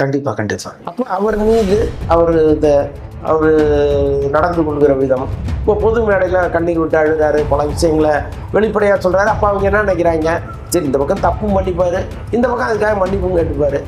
கண்டிப்பா கண்டிப்பா. அப்போ அவர் மீது அவர் இந்த அவர் நடந்து கொள்கிற விதம். இப்போ பொது மேடையில் கண்ணீர் விட்டு அழுதாரு பல விஷயங்களை வெளிப்படையாக சொல்கிறாரு அப்போ அவங்க என்ன நினைக்கிறாங்க? சரி இந்த பக்கம் தப்பும் பண்ணிப்பாரு. இந்த பக்கம் அதுக்காக மன்னிப்பும் கேட்டுப்பாரு.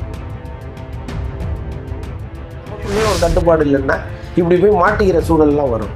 ஒரு கட்டுப்பாடு இல்லைன்னா இப்படி போய் மாட்டிக்கிற சூழல்லாம் வரும்.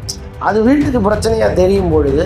அது வீட்டுக்கு பிரச்சனையாக தெரியும் பொழுது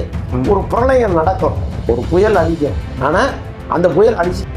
ஒரு பிரளயம் நடக்கும். ஒரு புயல் அடிக்கும். ஆனால் அந்த புயல் அடிச்சு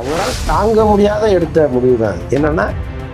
அவங்களால தாங்க முடியாத எடுத்த முடிவு தான். என்னன்னா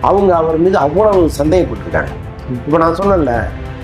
அவங்க அவர் மீது அவ்வளவு சந்தேகப்பட்டிருக்காங்க. இப்போ நான் சொன்னேன்ல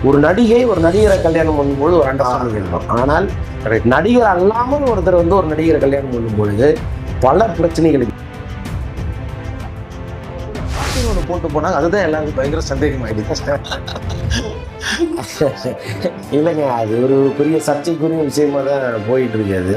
ஒரு நடிகை ஒரு நடிகரை கல்யாணம் பண்ணும்போது ஒரு அண்டர்ஸ்டாண்டிங் இருக்கும் ஆனால் நடிகர் அல்லாமல் ஒருத்தர் வந்து ஒரு நடிகரை கல்யாணம் பண்ணும் பொழுது பல பிரச்சனைகள் ஒன்று போட்டு போனாங்க. அதுதான் எல்லாருக்கும் பயங்கர சந்தேகம் ஆயிடுச்சு இல்லைங்க அது ஒரு பெரிய சர்ச்சைக்குரிய விஷயமா தான் போயிட்டு இருக்கு அது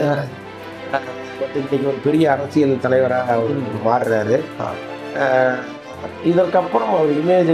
இன்னைக்கு ஒரு பெரிய அரசியல் தலைவராக அவர் மாறுறாரு. இதற்கப்புறம் அவர் இமேஜ்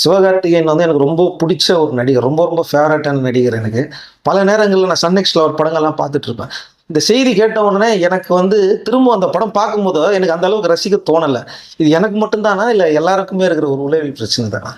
சிவகார்த்திகேயன் வந்து எனக்கு ரொம்ப பிடிச்ச ஒரு நடிகர் ரொம்ப ரொம்ப ஃபேவரட்டான நடிகர் எனக்கு. பல நேரங்களில் நான் சன்னெக்ஸில் ஒரு படங்கள்லாம் பார்த்துட்டு இருப்பேன். இந்த செய்தி கேட்ட உடனே எனக்கு வந்து திரும்ப அந்த படம் பார்க்கும்போது எனக்கு அந்த அளவுக்கு ரசிக்க தோணலை. இது எனக்கு மட்டும்தானா இல்லை எல்லாருக்குமே இருக்கிற ஒரு உளவியல் பிரச்சனை தானா?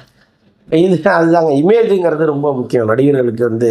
இது அதுதாங்க. இமேஜுங்கிறது ரொம்ப முக்கியம். நடிகர்களுக்கு வந்து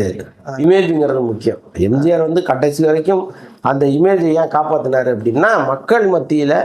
இமேஜுங்கிறது முக்கியம். எம்ஜிஆர் வந்து கடைசி வரைக்கும் அந்த இமேஜை ஏன் காப்பாற்றினார் அப்படின்னா மக்கள் மத்தியில்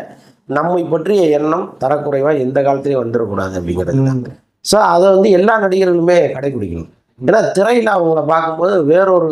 நம்மை பற்றிய எண்ணம் தரக்குறைவாக எந்த காலத்துலையும் வந்துடக்கூடாது அப்படிங்கிறது. ஸோ அதை வந்து எல்லா நடிகர்களுமே கடைபிடிக்கணும் ஏன்னா திரையில் அவங்கள பார்க்கும்போது வேறொரு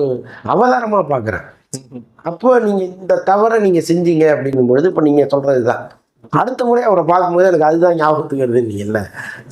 அவதாரமாக பார்க்குறேன். அப்போ நீங்கள் இந்த தவறை நீங்கள் செஞ்சீங்க அப்படிங்கும்பொழுது இப்போ நீங்கள் சொல்கிறது தான் அடுத்த முறை அவரை பார்க்கும்போது எனக்கு அதுதான் ஞாபகத்துக்கு வருது இல்லை.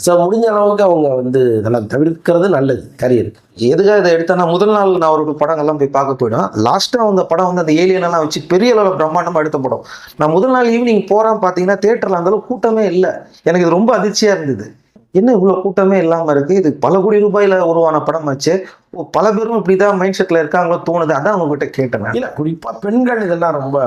ஸோ முடிஞ்ச அளவுக்கு அவங்க வந்து இதெல்லாம் தவிர்க்கிறது நல்லது கரியருக்கு எதுக்காக இதை எடுத்தேன்னா முதல் நாள் நான் அவரோட படங்கள்லாம் போய் பார்க்க போயிடும். லாஸ்ட்டாக அந்த படம் வந்து அந்த ஏலியனெல்லாம் வச்சு பெரிய அளவில் பிரம்மாண்டமாக எடுத்த படம். நான் முதல் நாள் ஈவினிங் போகிறேன் பார்த்தீங்கன்னா தேட்டரில் அந்தளவு கூட்டமே இல்லை. எனக்கு இது ரொம்ப அதிர்ச்சியாக இருந்தது. என்ன இவ்வளோ கூட்டமே இல்லாமல் இருக்குது இது பல கோடி ரூபாயில் உருவான படமாச்சு ஓ, பல பேரும் இப்படி தான் மைண்ட் செட்டில் இருக்காங்களோ தோணுது. அதான் உங்ககிட்ட கேட்டேன். இல்லை குறிப்பாக பெண்கள் இதெல்லாம் ரொம்ப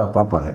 பார்ப்பாங்க.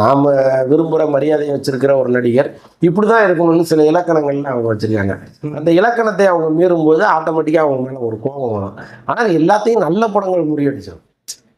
நாம் விரும்புகிற மரியாதையை வச்சிருக்கிற ஒரு நடிகர் இப்படி தான் இருக்கணும்னு சில இலக்கணங்கள்ல அவங்க வச்சுருக்காங்க. அந்த இலக்கணத்தை அவங்க மீறும்போது ஆட்டோமேட்டிக்காக அவங்க மேலே ஒரு கோபம் வரும். ஆனால் எல்லாத்தையும் நல்ல படங்கள் முறியடிச்சிடும்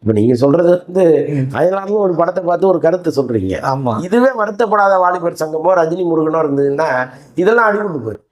இப்போ நீங்கள் சொல்கிறது வந்து அயலார்னு ஒரு படத்தை பார்த்து ஒரு கருத்து சொல்கிறீங்க ஆமா. இதுவே வருத்தப்படாத வாலிபர் சங்கமோ ரஜினி முருகனோ இருந்ததுன்னா இதெல்லாம் அடிபட்டு போயிடும்.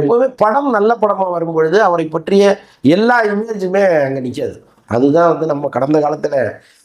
எப்பவுமே படம் நல்ல படமா வரும் பொழுது அவரை பற்றிய எல்லா இமேஜுமே அங்க நிக்காது. அதுதான் வந்து நம்ம கடந்த காலத்துல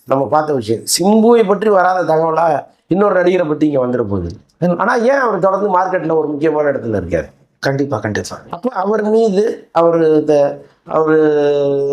நம்ம பார்த்த விஷயம். சிம்புவை பற்றி வராத தகவலா இன்னொரு நடிகரை பத்தி இங்க வந்துட போகுது. ஆனா ஏன் அவர் தொடர்ந்து மார்க்கெட்ல ஒரு முக்கியமான இடத்துல இருக்காரு? கண்டிப்பா கண்டிப்பா. அப்போ அவர் மீது அவர் அவர்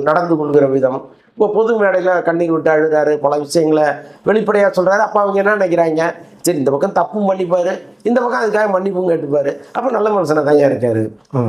நடந்து கொள்கிற விதம் இப்போ பொது மேடையில் கண்ணீர் விட்டு அழுதாரு பல விஷயங்களை வெளிப்படையாக சொல்கிறாரு அப்போ அவங்க என்ன நினைக்கிறாங்க? சரி இந்த பக்கம் தப்பும் பண்ணிப்பாரு. இந்த பக்கம் அதுக்காக மன்னிப்பும் கேட்டுப்பாரு. அப்போ நல்ல மனுஷனை தான் இருக்காரு.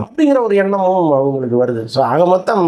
அப்படிங்கிற ஒரு எண்ணமும் அவங்களுக்கு வருது. ஸோ ஆக மொத்தம்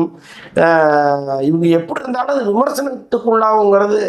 இவங்க எப்படி இருந்தாலும் அது விமர்சனத்துக்குள்ளாகுங்கிறது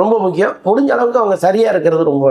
ரொம்ப முக்கியம். முடிஞ்ச அளவுக்கு அவங்க சரியாக இருக்கிறது ரொம்ப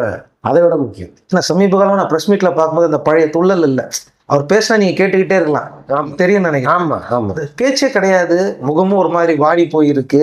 அதை விட முக்கியம். நான் சமீப காலம் நான் ப்ரெஸ் மீட்டில் பார்க்கும்போது அந்த பழைய துள்ளல் இல்லை. அவர் பேசினா நீங்கள் கேட்டுக்கிட்டே இருக்கலாம். தெரியும் நினைக்கிறேன். ஆமாம் ஆமாம் பேச்சே கிடையாது. முகமும் ஒரு மாதிரி வாடி போயிருக்கு.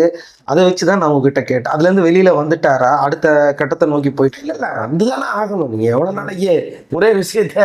அதை வச்சு தான் நான் உங்ககிட்ட கேட்டேன். அதுலேருந்து வெளியில வந்துட்டாரா? அடுத்த கட்டத்தை நோக்கி போயிட்டு இல்ல இல்ல வந்துதானே ஆகணும். நீங்க எவ்வளவு நாளைக்கு ஒரே விஷயத்த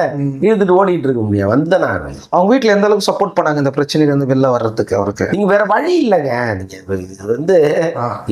இழுத்துட்டு ஓடிட்டு இருக்க முடியும். வந்துதானே ஆகணும் அவங்க வீட்டில் எந்த அளவுக்கு சப்போர்ட் பண்ணாங்க இந்த பிரச்சனையிலேருந்து வெளில வர்றதுக்கு அவருக்கு? நீங்க வேற வழி இல்லைங்க. நீங்க இது வந்து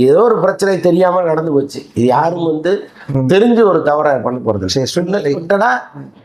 ஏதோ ஒரு பிரச்சனை தெரியாம நடந்து போச்சு. இது யாரும் வந்து தெரிஞ்சு ஒரு தவறை பண்ண போறது சரி,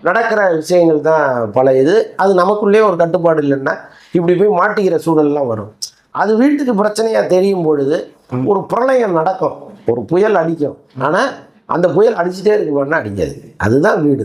நடக்கிற விஷயங்கள் தான் பல இது அது நமக்குள்ளேயே ஒரு கட்டுப்பாடு இல்லைன்னா இப்படி போய் மாட்டிக்கிற சூழல்லாம் வரும். அது வீட்டுக்கு பிரச்சனையா தெரியும் பொழுது ஒரு பிரளயம் நடக்கும். ஒரு புயல் அடிக்கும். ஆனா அந்த புயல் அடிச்சுட்டே இருக்குமானா அடிக்காது. அதுதான் வீடு.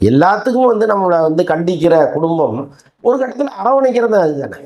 எல்லாத்துக்கும் வந்து நம்மளை வந்து கண்டிக்கிற குடும்பம் ஒரு கட்டத்தில் அரவணைக்கிறது அதுதானே.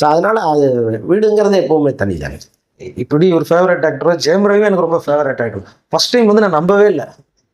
ஸோ அதனால அது வீடுங்கிறது எப்பவுமே தனி தானே இப்படி ஒரு ஃபேவரட் ஆக்டர் ஜெயம் ரவி எனக்கு ரொம்ப ஃபேவரட் ஆக்டர் ஃபர்ஸ்ட் டைம் வந்து நான் நம்பவே இல்லை.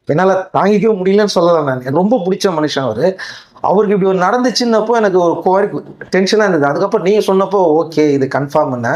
என்னால் தாங்கிக்கவே முடியலன்னு சொல்லலாம் நான். ரொம்ப பிடிச்ச மனுஷன் அவர். அவருக்கு இப்படி ஒரு நடந்துச்சுன்னப்போ எனக்கு ஒரு கோரி டென்ஷனாக இருந்தது. அதுக்கப்புறம் நீங்கள் சொன்னப்போ ஓகே இது கன்ஃபார்ம் பண்ண.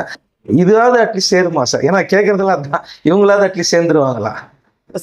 இதாவது அட்லீஸ்ட் சேருமா சார் ஏன்னா கேட்குறதுலாம் அதான் இவங்களாவது அட்லீஸ்ட் சேர்ந்துருவாங்களா?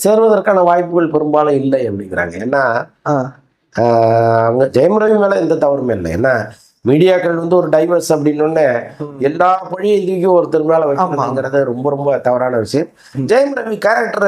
சேர்வதற்கான வாய்ப்புகள் பெரும்பாலும் இல்லை அப்படிங்கிறாங்க. ஏன்னா அவங்க ஜெயம் ரவி மேலே எந்த தவறுமே இல்லை. ஏன்னா மீடியாக்கள் வந்து ஒரு டைவர்ஸ் அப்படின்னோடனே எல்லா பழியும் தூக்கி ஒருத்தர் மேலே வைக்கணுங்கிறது ரொம்ப ரொம்ப தவறான விஷயம். ஜெயம் ரவி கேரக்டர்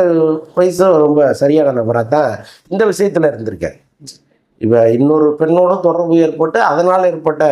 வைஸும் ரொம்ப சரியான நபராக தான் இந்த விஷயத்தில் இருந்திருக்காரு. இப்போ இன்னொரு பெண்ணோட தொடர்பு ஏற்பட்டு அதனால் ஏற்பட்ட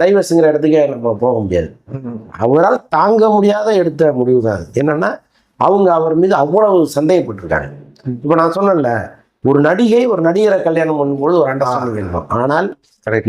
டைவர்ஸுங்கிற இடத்துக்கே நம்ம போக முடியாது. அவரால் தாங்க முடியாத எடுத்த முடிவு தான் அது என்னன்னா அவங்க அவர் மீது அவ்வளவு சந்தேகப்பட்டிருக்காங்க. இப்போ நான் சொன்னேன்ல ஒரு நடிகை ஒரு நடிகரை கல்யாணம் பண்ணும்போது ஒரு அண்டர்ஸ்டாண்டிங் இருக்கும் ஆனால்.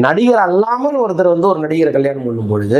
நடிகர் அல்லாமல் ஒருத்தர் வந்து ஒரு நடிகரை கல்யாணம் பண்ணும் பொழுது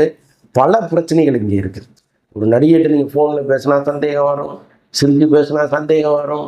பல பிரச்சனைகள் இங்கே இருக்குது. ஒரு நடிகைகிட்ட நீங்கள் ஃபோனில் பேசினா சந்தேகம் வரும் சிரிச்சு பேசினா சந்தேகம் வரும்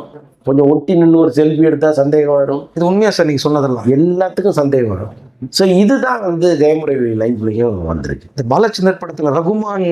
கொஞ்சம் ஒட்டி நின்று ஒரு செல்ஃபி எடுத்தால் சந்தேகம் வரும். இது உண்மையா சார் நீங்க சொன்னதெல்லாம்? எல்லாத்துக்கும் சந்தேகம் வரும். ஸோ இதுதான் வந்து ஜெயமுறை லைஃப்லையும் வந்திருக்கு. இந்த பாலச்சந்தர் படத்துல ரகுமான்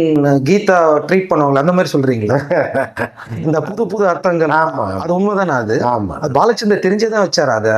கீதா ட்ரீட் பண்ணுவாங்களே அந்த மாதிரி சொல்றீங்களா? இந்த புது புது அர்த்தங்கள். ஆமா. அது உண்மைதானே அது? ஆமாம் அது பாலச்சந்தர் தெரிஞ்சதான் வச்சாரா அத?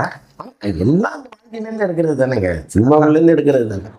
எல்லாம் வாழ்க்கையிலேருந்து எடுக்கிறது தானேங்க. சினிமாவிலேருந்து எடுக்கிறது தானே.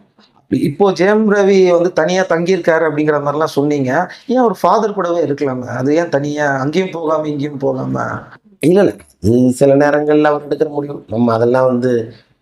இப்போ ஜெயம் ரவி வந்து தனியா தங்கியிருக்காரு அப்படிங்கிற மாதிரிலாம் சொன்னீங்க. ஏன் ஒரு ஃபாதர் கூடவே இருக்கலாமே? அது ஏன் தனியா அங்கேயும் போகாம இங்கேயும் போகாம? இல்லை இல்லை. இது சில நேரங்களில் அவர் எடுக்கிற முடியும் நம்ம அதெல்லாம் வந்து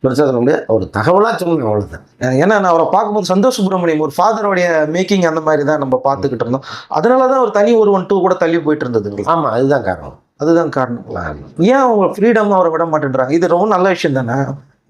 பெருசாக சொல்ல முடியாது. ஒரு தகவலாக சொல்லணும் அவ்வளோதான் ஏன்னா நான் அவரை பார்க்கும்போது சந்தோஷ் சுப்பிரமணியம் ஒரு ஃபாதருடைய மேக்கிங் அந்த மாதிரி தான் நம்ம பார்த்துக்கிட்டு இருந்தோம். அதனால தான் ஒரு தனி ஒருவன் டூ கூட தள்ளி போயிட்டு இருந்ததுங்களா ஆமாம் அதுதான் காரணம். அதுதான் காரணம். ஏன் அவங்க ஃப்ரீடம் அவரை விட மாட்டேன்றாங்க? இது ரொம்ப நல்ல விஷயம் தானே?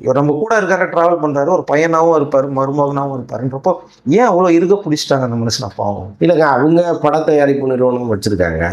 இவர் நம்ம கூட இருக்காரு டிராவல் பண்றாரு ஒரு பையனாவும் இருப்பாரு மருமகனாவும் இருப்பாருன்றப்போ ஏன் அவ்வளோ இருக்க பிடிச்சிட்டாங்க அந்த மனுஷனை? பாவம். இல்லைங்க அவங்க பட தயாரிப்பு நிறுவனம் வச்சுருக்காங்க.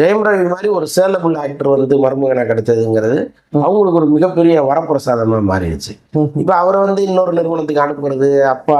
ஜெயம் ரவி மாதிரி ஒரு சேலபிள் ஆக்டர் வந்து மருமகனை கிடைச்சதுங்கிறது அவங்களுக்கு ஒரு மிகப்பெரிய வரப்பிரசாதமாக மாறிடுச்சு. இப்போ அவரை வந்து இன்னொரு நிறுவனத்துக்கு அனுப்புறது அப்பா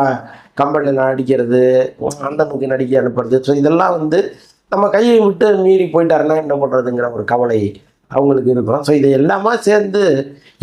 கம்பெனியில் நடிக்கிறது அண்ணனுக்கு நடிக்க அனுப்புறது. ஸோ இதெல்லாம் வந்து நம்ம கையை விட்டு மீறி போயிட்டாருன்னா என்ன பண்ணுறதுங்கிற ஒரு கவலை அவங்களுக்கு இருக்கும். ஸோ இது எல்லாமே சேர்ந்து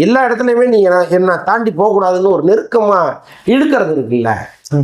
எல்லா இடத்துலையுமே நீங்கள் என்ன தாண்டி போகக்கூடாதுன்னு ஒரு நெருக்கமாக இழுக்கிறது இருக்குல்ல?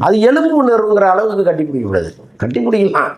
அது எலும்பு உணர்வுங்கிற அளவுக்கு கட்டிப்பிடிக்க கூடாது கட்டிப்பிடிக்கலாம்.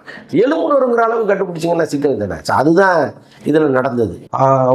எலும்பு உணர்வுங்கிற அளவுக்கு கண்டுபிடிச்சிங்கன்னா சிக்கல் தானே? ஸோ அதுதான் இதில் நடந்தது.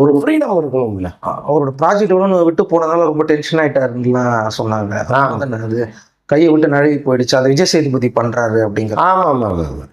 ஒரு ஃப்ரீடம் இருக்கணும்ல. அவரோட ப்ராஜெக்ட் எவ்வளோ விட்டு போனதால ரொம்ப டென்ஷன் ஆயிட்டாருலாம் சொன்னாங்க. கையை விட்டு நழுவி போயிடுச்சு. அதை விஜய் சேதுபதி பண்றாரு அப்படிங்கிற ஆமாம் ஆமாம் ஆமாம்.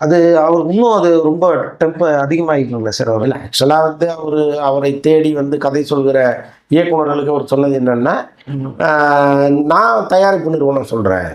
அது அவர் இன்னும் அது ரொம்ப டெம்ப அதிகமாகிக்கணுங்களா சார் அவர். இல்லை ஆக்சுவலாக வந்து அவர் அவரை தேடி வந்து கதை சொல்கிற இயக்குனர்களுக்கு அவர் சொன்னது என்னன்னா நான் தயாரிப்பு நிறுவனம் சொல்கிறேன்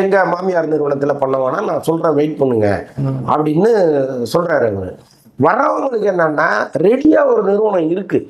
எங்கள் மாமியார் நிறுவனத்தில் பண்ண வேணாம் நான் சொல்கிறேன் வெயிட் பண்ணுங்க. அப்படின்னு சொல்கிறாரு அவர். வர்றவங்களுக்கு என்னன்னா ரெடியாக ஒரு நிறுவனம் இருக்குது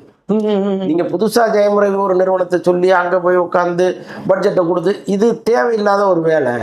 நீங்க புதுசா ஜெயமுறை ஒரு நிறுவனத்தை சொல்லி அங்க போய் உட்காந்து பட்ஜெட்டை கொடுத்து இது தேவையில்லாத ஒரு வேலை.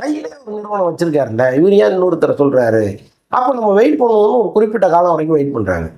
கையிலே ஒரு நிறுவனம் வச்சிருக்காருல்ல. இவர் ஏன் இன்னொருத்தரை சொல்றாரு? அப்போ நம்ம வெயிட் பண்ணுவோம்னு ஒரு குறிப்பிட்ட காலம் வரைக்கும் வெயிட் பண்றாங்க.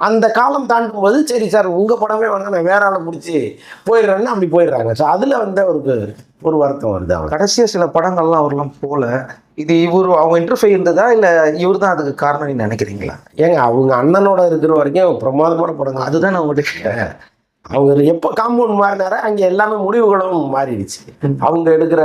அந்த காலம் தாண்டும் போது சரி சார் உங்க படமே வேணா நான் வேற ஆளை பிடிச்சி போயிடுறேன்னு அப்படி போயிடுறாங்க. ஸோ அதுல வந்து அவருக்கு ஒரு வருத்தம் வருது அவருக்கு. கடைசியா சில படங்கள்லாம் அவர்லாம் போல. இது இவர் அவங்க இன்டர்ஃபை இருந்ததா? இல்ல இவர் தான் அதுக்கு காரணம் நீங்க நினைக்கிறீங்களா? ஏங்க அவங்க அண்ணனோட இருக்கிற வரைக்கும் பிரமாதமான அது அதுதான் நான் உங்கள்கிட்ட அவங்க எப்போ காம்பவுண்ட் மாறினாரோ அங்கே எல்லாமே முடிவுகளும் மாறிடுச்சு. அவங்க எடுக்கிற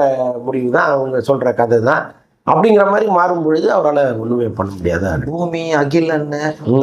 முடிவு தான் அவங்க சொல்கிற கதை தான் அப்படிங்கிற மாதிரி மாறும் பொழுது அவரால் ஒன்றுமே பண்ண முடியாது பூமி அகிலன்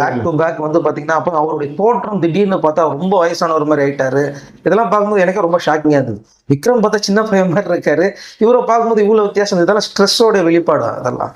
பேக் டு பேக் வந்து பாத்தீங்கன்னா அப்போ அவருடைய தோற்றம் திடீர்னு பார்த்தா ரொம்ப வயசானவர் மாதிரி ஆயிட்டாரு. இதெல்லாம் பார்க்கும்போது எனக்கு ரொம்ப ஷாக்கிங்காக இருந்தது. விக்ரம் பார்த்தா சின்ன பையன் மாதிரி இருக்காரு. இவரை பார்க்கும்போது இவ்வளவு வித்தியாசம் இதெல்லாம் ஸ்ட்ரெஸ்ஸோட வெளிப்பாடு அதெல்லாம்.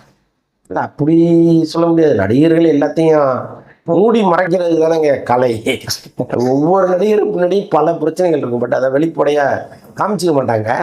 இல்ல, அப்படி சொல்ல முடியாது. நடிகர்கள் எல்லாத்தையும் மூடி மறைக்கிறது தானேங்க கலை. ஒவ்வொரு நடிகரும் பின்னாடி பல பிரச்சனைகள் இருக்கும். பட் அதை வெளிப்படையாக காமிச்சிக்க மாட்டாங்க.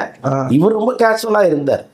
இவர் ரொம்ப கேஷுவலாக இருந்தார்.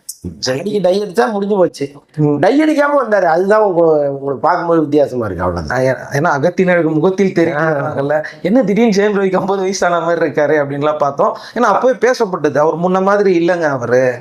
அடிக்க டை அடிச்சா முடிஞ்சு போச்சு. டை அடிக்காம வந்தார். அதுதான் உங்க உங்களுக்கு பார்க்கும்போது வித்தியாசமா இருக்கு. ஏ- ஏன்னா அகத்தினருக்கு முகத்தில் தெரியாங்கல்ல என்ன திடீர்னு ஜெயம் ரவிக்கு ஐம்பது வயசான மாதிரி இருக்காரு அப்படின்லாம் பார்த்தோம். ஏன்னா அப்போவே பேசப்பட்டது. அவர் முன்ன மாதிரி இல்லைங்க அவரு.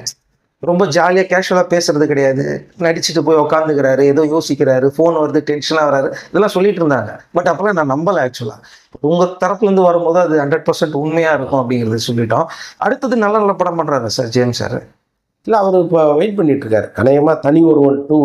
ரொம்ப ஜாலியாக கேஷுவலாக பேசுறது கிடையாது. நடிச்சுட்டு போய் உட்காந்துக்கிறாரு ஏதோ யோசிக்கிறாரு ஃபோன் வருது டென்ஷனாக வராரு. இதெல்லாம் சொல்லிட்டு இருந்தாங்க. பட் அப்போல்லாம் நான் நம்பலை ஆக்சுவலாக உங்கள் தரப்புலேருந்து வரும்போது அது ஹண்ட்ரட் பர்சன்ட் உண்மையாக இருக்கும் அப்படிங்கிறது சொல்லிட்டோம். அடுத்தது நல்ல நல்ல படம் பண்ணுறாரு சார் ஜேம்ஸ் சார். இல்லை அவர் இப்போ வெயிட் பண்ணிட்டு இருக்காரு அநேகமாக தனி ஒருவன் டூ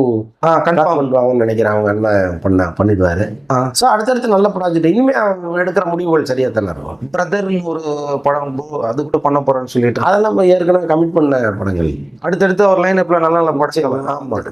ஆ கன்ஃபார்ம் பண்ணுவாங்கன்னு நினைக்கிறேன் அவங்க அண்ணன் பண்ண பண்ணிடுவாரு. ஆ. ஸோ அடுத்தடுத்து நல்ல ப்ராஜெக்ட் இனிமே அவங்க எடுக்கிற முடிவுகள் சரியாக தானே இருக்கும் பிரதர்னு ஒரு படம் அது கூட பண்ண போகிறேன்னு சொல்லிட்டு. அதெல்லாம் நம்ம ஏற்கனவே கமிட் பண்ண படங்கள். அடுத்தடுத்து அவர் லைன் அப்ல நல்லா நல்லா படிச்சுக்கலாம் ஆமாம்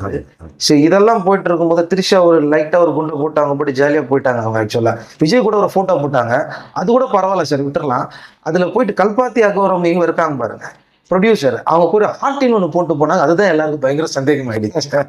சரி. இதெல்லாம் போயிட்டு இருக்கும்போது த்ரிஷா ஒரு லைட்டா ஒரு குண்டு போட்டு அவங்க போட்டு ஜாலியா போயிட்டாங்க அவங்க ஆக்சுவலா விஜய் கூட ஒரு போட்டோ போட்டாங்க. அது கூட பரவாயில்ல சார் விட்டுறலாம். அதுல போயிட்டு கல்பாத்தி அகவரம் இவங்க இருக்காங்க பாருங்க. ப்ரொடியூசர் அவங்க கூட ஹார்டின் ஒன்று போட்டு போனாங்க. அதுதான் எல்லாருக்கும் பயங்கர சந்தேகம் ஆயிடுச்சு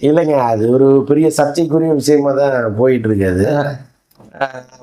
இல்லைங்க அது ஒரு பெரிய சர்ச்சைக்குரிய விஷயமா தான் போயிட்டு இருக்கு அது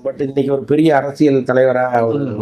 பட் இன்னைக்கு ஒரு பெரிய அரசியல் தலைவராக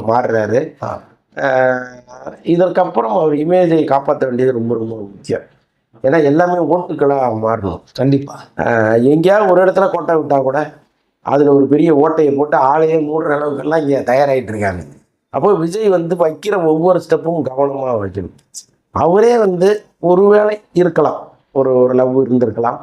மாறுறாரு. அஹ் இதற்கப்புறம் அவர் இமேஜை காப்பாற்ற வேண்டியது ரொம்ப ரொம்ப முக்கியம். ஏன்னா எல்லாமே ஓட்டுக்களாக மாறணும். கண்டிப்பா. அஹ் எங்கேயாவது ஒரு இடத்துல கொட்டை விட்டா கூட அதில் ஒரு பெரிய ஓட்டையை போட்டு ஆளையே மூடுற அளவுக்கெல்லாம் இங்கே தயாராகிட்டு இருக்காங்க. அப்போ விஜய் வந்து வைக்கிற ஒவ்வொரு ஸ்டெப்பும் கவனமாக வைக்கணும். அவரே வந்து ஒருவேளை இருக்கலாம். ஒரு ஒரு லவ் இருந்திருக்கலாம்.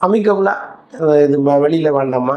அமிக்கபுளாக இது வெளியில் வேண்டாமா?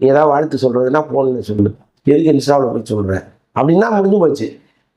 நீ ஏதாவது வாழ்த்து சொல்கிறதுனா ஃபோனில் சொல்லு. எதுக்கு இன்ஸ்டாவில் போய் சொல்கிறேன் அப்படின்னா முடிஞ்சு போச்சு.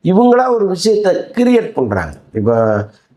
இவங்களா ஒரு விஷயத்தை கிரியேட் பண்ணுறாங்க இப்போ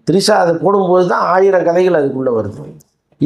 த்ரிஷா அதை போடும்போது தான் ஆயிரம் கதைகள் அதுக்குள்ளே வருது.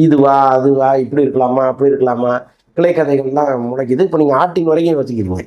இதுவா அதுவா இப்படி இருக்கலாமா அப்படி இருக்கலாமா? கிளை கதைகள்லாம் முளைக்குது. இப்போ நீங்கள் ஆட்டின் வரைக்கும் வச்சுக்கிறீங்க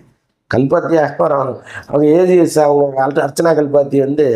கல்பாத்தி வரும் அவங்க ஏஜிஎஸ் அவங்க அர்ச்சனா கல்பாத்தி வந்து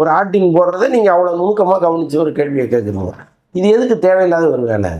ஒரு ஆட்டிங் போடுறதை நீங்கள் அவ்வளோ நுணுக்கமாக கவனித்து ஒரு கேள்வியை கேட்குறீங்க. இது எதுக்கு தேவையில்லாத ஒரு வேலை?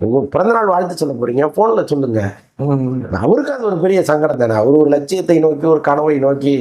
உங்கள் பிறந்தநாள் வாழ்த்து சொல்ல போகிறீங்க ஃபோனில் சொல்லுங்கள் அவருக்கு அது ஒரு பெரிய சங்கடம் தானே. அவர் ஒரு லட்சியத்தை நோக்கி ஒரு கனவை நோக்கி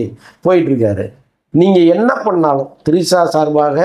போயிட்டுருக்காரு. நீங்கள் என்ன பண்ணாலும் திரிசா சார்பாக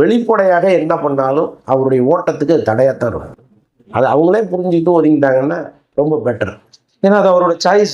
வெளிப்படையாக என்ன பண்ணாலும் அவருடைய ஓட்டத்துக்கு தடையாக தரும் இருக்கும். அது அவங்களே புரிஞ்சுக்கிட்டு ஒதுங்கிட்டாங்கன்னா ரொம்ப பெட்டர் ஏன்னா அது அவரோட சாய்ஸ்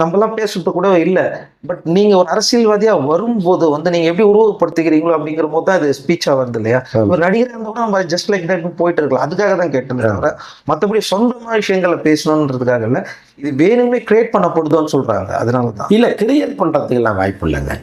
நம்மலாம் பேசுறது கூட இல்லை. பட் நீங்க ஒரு அரசியல்வாதியா வரும்போது வந்து நீங்க எப்படி உருவப்படுத்திக்கிறீங்களோ அப்படிங்கிற போது தான் அது ஸ்பீச்சா வருது இல்லையா. ஒரு நடிகராக இருந்தா கூட நம்ம ஜஸ்ட் லைக் தட் போயிட்டு இருக்கலாம். அதுக்காக தான் கேட்டேன் தவிர மற்றபடி சொந்தமா விஷயங்களை பேசணுன்றதுக்காக இல்லை. இது வேணுமே கிரியேட் பண்ணப்படுதோன்னு சொல்றாங்க. அதனால தான் இல்லை கிரியேட் பண்ணுறதுக்கெல்லாம் வாய்ப்பு இல்லைங்க.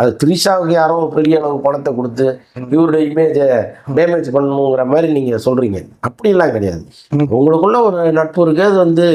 அது த்ரிஷாவுக்கு யாரோ பெரிய அளவு பணத்தை கொடுத்து இவருடைய இமேஜை டேமேஜ் பண்ணணுங்கிற மாதிரி நீங்கள் சொல்கிறீங்க அப்படிலாம் கிடையாது. உங்களுக்குள்ள ஒரு நட்பு இருக்குது அது வந்து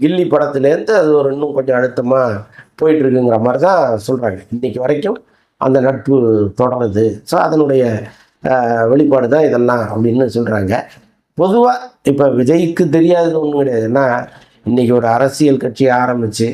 கில்லி படத்துலேருந்து அது ஒரு இன்னும் கொஞ்சம் அழுத்தமாக போயிட்டு இருக்குங்கிற மாதிரி தான் சொல்கிறாங்க இன்னைக்கு வரைக்கும் அந்த நட்பு தொடருது. ஸோ அதனுடைய வெளிப்பாடு தான் இதெல்லாம் அப்படின்னு சொல்கிறாங்க பொதுவாக இப்போ விஜய்க்கு தெரியாதது ஒன்றும் கிடையாது. ஏன்னா இன்னைக்கு ஒரு அரசியல் கட்சியை ஆரம்பித்து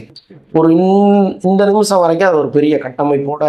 ஒரு இன்- இந்த நிமிஷம் வரைக்கும் அது ஒரு பெரிய கட்டமைப்போட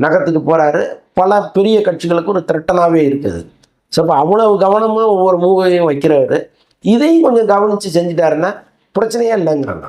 நகரத்துக்கு போகிறாரு பல பெரிய கட்சிகளுக்கு ஒரு திரட்டனாகவே இருக்குது. ஸோ அப்போ அவ்வளவு கவனமாக ஒவ்வொரு மூவையும் வைக்கிறவர் இதையும் கொஞ்சம் கவனித்து செஞ்சிட்டாருன்னா பிரச்சனையே இல்லைங்கிறாங்க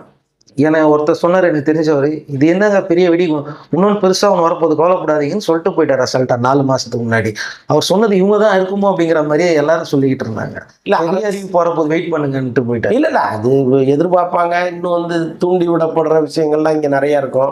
ஏன்னா ஒருத்தர் சொன்னார் எனக்கு தெரிஞ்சவர் இது என்னங்க பெரிய வெடி? இன்னொன்று பெருசா ஒன்று வரப்போது கவலைப்படாதீங்கன்னு சொல்லிட்டு போயிட்டார் அசல்ட்டா நாலு மாசத்துக்கு முன்னாடி. அவர் சொன்னது இவங்க தான் இருக்குமோ அப்படிங்கிற மாதிரியே எல்லாரும் சொல்லிக்கிட்டு இருந்தாங்க. இல்லை பெரிய அறிவிப்பு வரப்போது வெயிட் பண்ணுங்கன்ட்டு போயிட்டார். இல்லை இல்லை அது எதிர்பார்ப்பாங்க. இன்னும் வந்து தூண்டி விடப்படுற விஷயங்கள்லாம் இங்கே நிறையா இருக்கும்.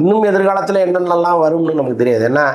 இன்னும் எதிர்காலத்தில் என்னென்னலாம் வரும்னு நமக்கு தெரியாது. ஏன்னா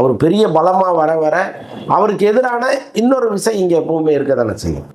அவர் பெரிய பலமாக வர வர அவருக்கு எதிரான இன்னொரு விசை இங்கே எப்பவுமே இருக்க தானே செய்யும்.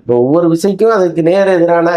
இப்போ ஒவ்வொரு விசைக்கும் அதுக்கு நேர் எதிரான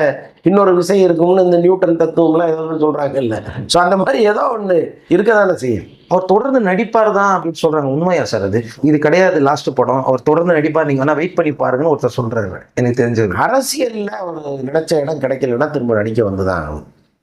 இன்னொரு விசை இருக்கும்னு இந்த நியூட்டன் தத்துவம்லாம் ஏதோ சொல்கிறாங்க இல்லை ஸோ அந்த மாதிரி ஏதோ ஒன்று இருக்க தானே செய்யும். அவர் தொடர்ந்து நடிப்பார் தான் அப்படின்னு சொல்றாங்க. உண்மையா சார் அது? இது கிடையாது லாஸ்ட் படம். அவர் தொடர்ந்து நடிப்பார். நீங்க வேணா வெயிட் பண்ணி பாருங்கன்னு ஒருத்தர் சொல்றாரு. எனக்கு தெரிஞ்சது. அரசியலில் அவர் நினைச்ச இடம் கிடைக்கலன்னா திரும்ப நடிக்க வந்து தான்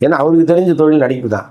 ஏன்னா அவருக்கு தெரிஞ்ச தொழில் நடிப்பு தான்.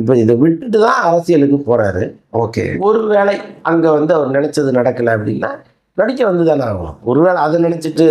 இப்போ இதை விட்டுட்டு தான் அரசியலுக்கு போகிறாரு ஓகே. ஒருவேளை அங்கே வந்து அவர் நினைச்சது நடக்கலை அப்படின்னா நடிக்க வந்து தானே ஆகணும். ஒருவேளை அதை நினச்சிட்டு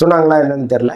சொன்னாங்களா என்னன்னு தெரில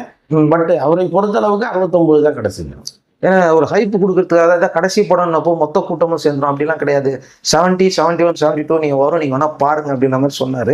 பட் அவரை பொறுத்தளவுக்கு அறுபத்தொம்போது தான் கடைசி ஏன்னா ஒரு ஹைப் கொடுக்கறதுக்காக தான் கடைசி படம்னப்போ மொத்த கூட்டமும் சேர்ந்துடும் அப்படிலாம் கிடையாது. Seventy seventy one seventy two நீங்கள் வரும். நீங்கள் வேணால் பாருங்க அப்படின்ற மாதிரி சொன்னார்.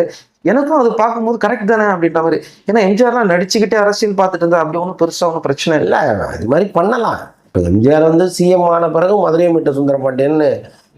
எனக்கும் அது பார்க்கும்போது கரெக்ட் தானே அப்படின்ற மாதிரி. ஏன்னா எம்ஜிஆர்லாம் நடிச்சுக்கிட்டே அரசியல் பார்த்துட்டு இருந்தா அப்படி ஒன்றும் பெருசாக ஒன்றும் பிரச்சனை இல்லை. இது மாதிரி பண்ணலாம். இப்போ எம்ஜிஆர் வந்து சிஎம் ஆன பிறகு மதுரை மீட்ட சுந்தரபாண்டியன்னு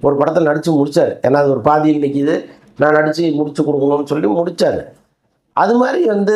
ஒரு படத்தில் நடித்து முடித்தார் ஏன்னா அது ஒரு பாதியில் நிற்கிது நான் நடித்து முடிச்சு கொடுக்கணும்னு சொல்லி முடித்தார் அது மாதிரி வந்து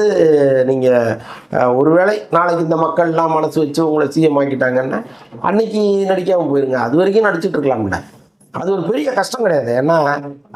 நீங்கள் ஒருவேளை நாளைக்கு இந்த மக்கள்லாம் மனசு வச்சு உங்களை சிஎம் ஆக்கிட்டாங்கன்னா அன்னைக்கு நடிக்காமல் போயிருங்க. அது வரைக்கும் நடிச்சிட்டு இருக்கலாம்ல. அது ஒரு பெரிய கஷ்டம் கிடையாது. ஏன்னா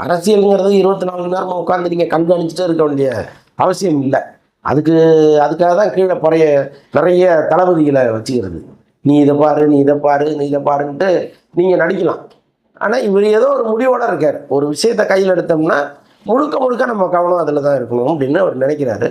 அரசியலுங்கிறது இருபத்தி நாலு மணி நேரமாக உட்காந்து நீங்கள் கண்காணிச்சுட்டே இருக்க வேண்டிய அவசியம் இல்லை. அதுக்கு அதுக்காக தான் கீழே பறைய நிறைய தளபதிகளை வச்சுக்கிறது. நீ இதை பாரு நீ இதை பாரு நீ இதை பாருன்ட்டு நீங்கள் நடிக்கலாம். ஆனால் இவர் ஏதோ ஒரு முடிவோடு இருக்கார். ஒரு விஷயத்தை கையில் எடுத்தோம்னா முழுக்க முழுக்க நம்ம கவனம் அதில் தான் இருக்கணும் அப்படின்னு அவர் நினைக்கிறாரு.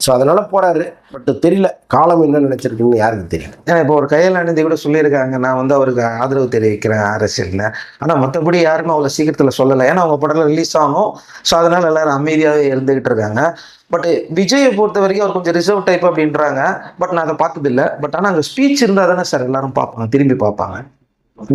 ஸோ அதனால போறாரு. பட் தெரியல காலம் என்ன நினைச்சிருக்குன்னு யாருக்கு தெரியல. ஏன்னா இப்போ ஒரு கையில் அணிந்து கூட சொல்லியிருக்காங்க நான் வந்து அவருக்கு ஆதரவு தெரிவிக்கிறேன் அரசியலில். ஆனால் மற்றபடி யாருமே அவ்வளோ சீக்கிரத்தில் சொல்லலை. ஏன்னா அவங்க படம்லாம் ரிலீஸ் ஆகும் ஸோ அதனால எல்லாரும் அமைதியாகவே இருந்துகிட்டு இருக்காங்க. பட் விஜயை பொறுத்த வரைக்கும் அவர் கொஞ்சம் ரிசர்வ் டைப் அப்படின்றாங்க. பட் நான் அதை பார்த்ததில்ல. பட் ஆனால் அங்கே ஸ்பீச் இருந்தால் தானே சார் எல்லாரும் பார்ப்பாங்க திரும்பி பார்ப்பாங்க.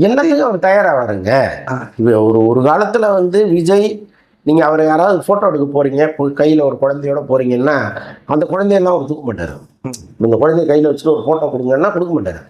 எல்லாத்துக்கும் அவர் தயாராகிறாருங்க ஆ. ஒரு ஒரு காலத்தில் வந்து விஜய் நீங்கள் அவரை யாராவது ஃபோட்டோ எடுக்க போகிறீங்க கையில் ஒரு குழந்தையோட போகிறீங்கன்னா அந்த குழந்தையெல்லாம் அவர் தூக்க மாட்டார் இந்த குழந்தைய கையில் வச்சுட்டு ஒரு ஃபோட்டோ கொடுங்கன்னா கொடுக்க மாட்டார்.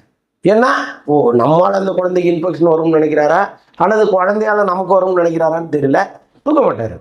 ஏன்னா ஓ நம்மளால் அந்த குழந்தைக்கு இன்ஃபெக்ஷன் வரும்னு நினைக்கிறாரா? அல்லது குழந்தையால நமக்கு வரும்னு நினைக்கிறாரான்னு தெரியல தூக்க மாட்டார்.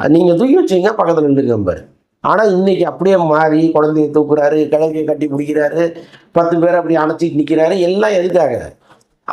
அது நீங்கள் தூக்கி வச்சீங்க பக்கத்தில் நின்றுங்க பாரு. ஆனால் இன்னைக்கு அப்படியே மாறி குழந்தைய தூக்குறாரு கிழங்கைய கட்டி பிடிக்கிறாரு பத்து பேர் அப்படி அணைச்சிட்டு நிற்கிறாரு எல்லாம் எதுக்காக?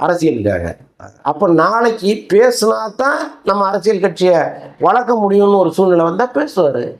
அரசியலுக்காக. அப்போ நாளைக்கு பேசினா தான் நம்ம அரசியல் கட்சியை வளர்க்க முடியும்னு ஒரு சூழ்நிலை வந்தால் பேசுவார்.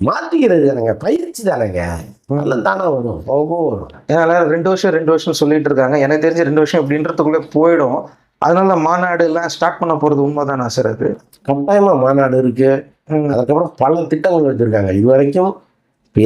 மாத்திக்கிறது தானேங்க பயிற்சி தானேங்க. அதெல்லாம் தானே வரும் போக வரும். எல்லாரும் ரெண்டு வருஷம் ரெண்டு வருஷம் சொல்லிட்டு இருக்காங்க. எனக்கு தெரிஞ்சு ரெண்டு வருஷம் இப்படின்றதுக்குள்ளே போயிடும். அதனால மாநாடு எல்லாம் ஸ்டார்ட் பண்ண போறது உண்மைதானா சார் அது கட்டாயமா மாநாடு இருக்கு. ம். அதுக்கப்புறம் பல திட்டங்கள் வச்சிருக்காங்க. இது வரைக்கும்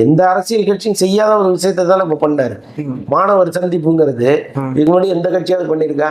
எந்த அரசியல் கட்சியும் செய்யாத ஒரு விஷயத்தை தானே இப்போ பண்ணாரு. மாணவர் சந்திப்புங்கிறது. இதுக்கு முன்னாடி எந்த கட்சியாவது பண்ணியிருக்கா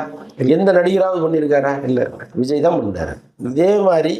எந்த நடிகராவது பண்ணியிருக்காரா இல்லை விஜய் தான் பண்ணாரு இதே மாதிரி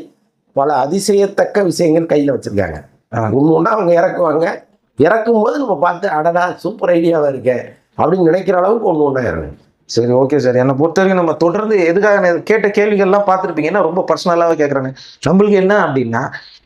பல அதிசயத்தக்க விஷயங்கள் கையில் வச்சிருக்காங்க. ஒன்று ஒன்றா அவங்க இறக்குவாங்க இறக்கும் போது நம்ம பார்த்து அடடா சூப்பர் ஐடியாவாக இருக்கே அப்படின்னு நினைக்கிற அளவுக்கு ஒன்று ஒன்றா இறங்கும் சரி ஓகே சார் என்னை பொறுத்த வரைக்கும் நம்ம தொடர்ந்து எதுக்காக கேட்ட கேள்விகள்லாம் பார்த்துருப்பீங்க. ஏன்னா ரொம்ப பர்சனலாகவே கேட்குறாங்க நம்மளுக்கு என்ன அப்படின்னா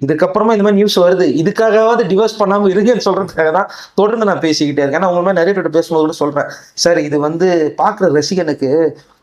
இதுக்கப்புறமா இந்த மாதிரி நியூஸ் வருது. இதுக்காகவாவது டிவோர்ஸ் பண்ணாமல் இருங்கன்னு சொல்கிறதுக்காக தான் தொடர்ந்து நான் பேசிக்கிட்டே இருக்கேன். ஏன்னா உங்க மாதிரி நிறைய பேர் பேசும்போது கூட சொல்கிறேன் சார் இது வந்து பார்க்குற ரசிகனுக்கு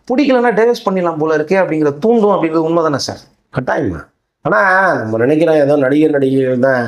பிடிக்கலன்னா டைவர்ஸ் பண்ணிடலாம் போல இருக்கே அப்படிங்கிற தூண்டும் அப்படிங்கிறது உண்மை தானே சார் கட்டாயமா. ஆனால் நம்ம நினைக்கிறோம் ஏதோ நடிகர் நடிகைகள் தான்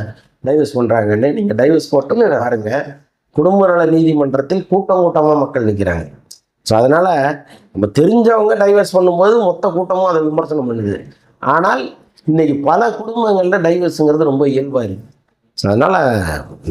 டைவர்ஸ் பண்ணுறாங்கன்னு நீங்கள் டைவர்ஸ் போட்டது பாருங்கள் குடும்ப நல நீதிமன்றத்தில் கூட்டம் கூட்டமாக மக்கள் நிற்கிறாங்க ஸோ அதனால் நம்ம தெரிஞ்சவங்க டைவர்ஸ் பண்ணும்போது மொத்த கூட்டமும் அதை விமர்சனம் பண்ணுது. ஆனால் இன்னைக்கு பல குடும்பங்களில் டைவர்ஸுங்கிறது ரொம்ப இயல்பாக இருக்கு. ஸோ அதனால்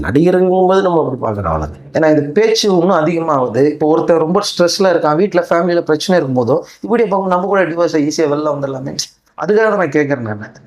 நடிகர்களுங்கும் போது நம்ம அப்படி பார்க்குறோம் அவ்வளோது ஏன்னா இது பேச்சு இன்னும் அதிகமாகுது. இப்போ ஒருத்தர் ரொம்ப ஸ்ட்ரெஸ்ல இருக்கான் வீட்டில் ஃபேமிலியில் பிரச்சனை இருக்கும்போதோ இப்படி பார்க்கும் நம்ம கூட டிவோர்ஸ் ஈஸியாக வெளில வந்துடலாமே. அதுக்காக தான் நான் கேட்குறேன் நான்.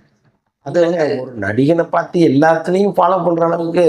அது ஒரு நடிகனை பார்த்து எல்லாத்துலேயும் ஃபாலோ பண்ணுற அளவுக்கு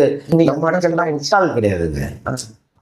மனக்கெல்லாம் இன்ஸ்டால் கிடையாதுங்க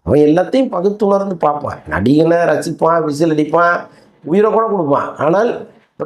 அவன் எல்லாத்தையும் பகுத்துணர்ந்து பார்ப்பான். நடிகனை ரசிப்பான் விசில் அடிப்பான் உயிரை கூட கொடுப்பான். ஆனால்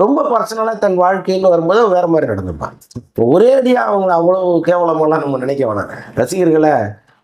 ரொம்ப பர்சனலாக தன் வாழ்க்கையில் வரும்போது வேறு மாதிரி நடந்துப்பான். இப்போ ஒரே அடியாக அவங்கள அவ்வளோ கேவலமெல்லாம் நம்ம நினைக்க வேணாம். ரசிகர்களை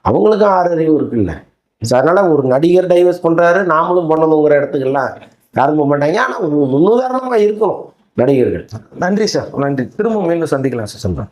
அவங்களுக்கும் ஆறு அறிவு இருக்குல்ல அதனால் ஒரு நடிகர் டைவர்ஸ் பண்ணுறாரு நாமளும் பண்ணணுங்கிற இடத்துக்கெல்லாம் யாரும் போக மாட்டாங்க ஆனால் முன்னுதாரணமாக இருக்கணும் நடிகர்கள். நன்றி சார். நன்றி. திரும்ப மீண்டும் சந்திக்கலாம் சார். சொல்கிறேன்